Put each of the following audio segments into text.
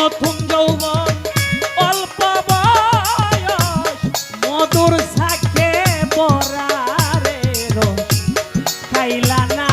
প্রথম যৌবন অল্প বয়স মধুর সাখে পরারে খাইলা না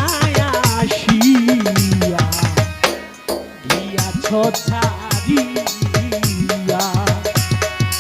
আসিয়া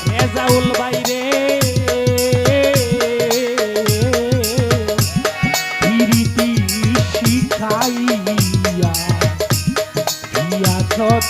রেজাউল বাই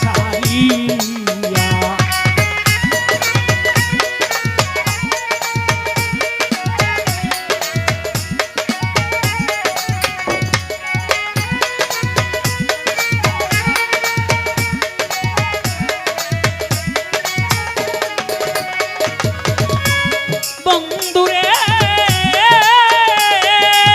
ছাড়িয়া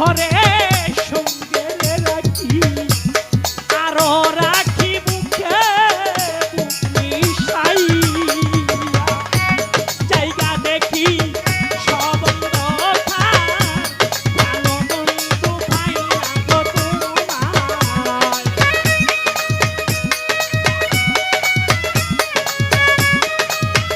Jorge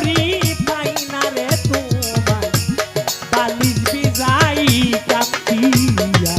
করি পাই না রে তোমার। বালির বিজাই কাপিয়া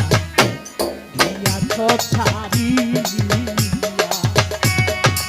দিয়া তো ছাড়িয়া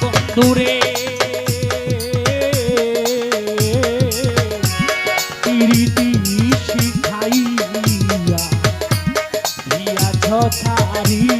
বন্ধুরে শিখাইয়া দিয়া। তো ছাড়িয়া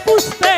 বুঝতে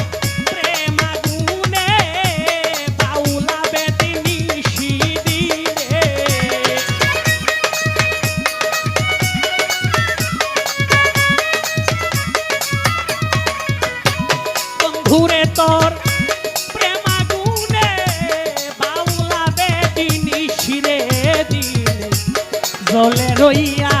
জলে রইয়া